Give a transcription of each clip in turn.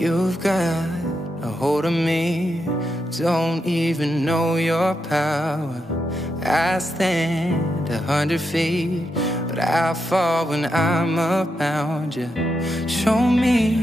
a hold of me. Don't even know your power. I stand a hundred feet, but I fall when I'm around you. Show me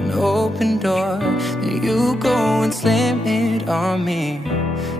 an open door, then you go and slam it on me.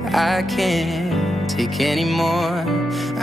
I can't take anymore.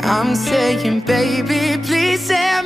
I'm saying, baby, please have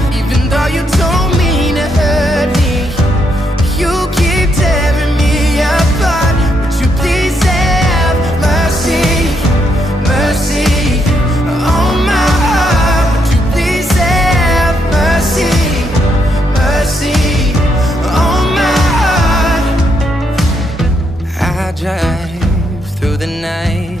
drive through the night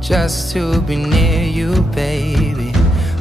just to be near you, baby.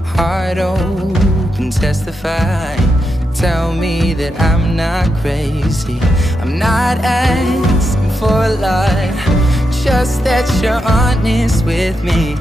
Heart open, testify. Tell me that I'm not crazy. I'm not asking for a lot, just that you're honest with me.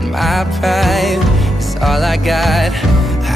And my pride is all I got.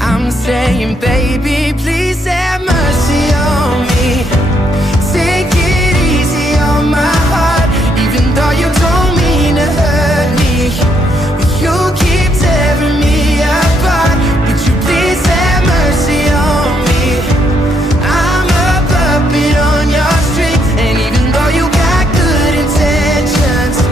I'm saying, baby, please have mercy on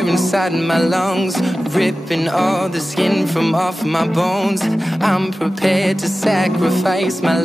air inside my lungs, ripping all the skin from off my bones. I'm prepared to sacrifice my life.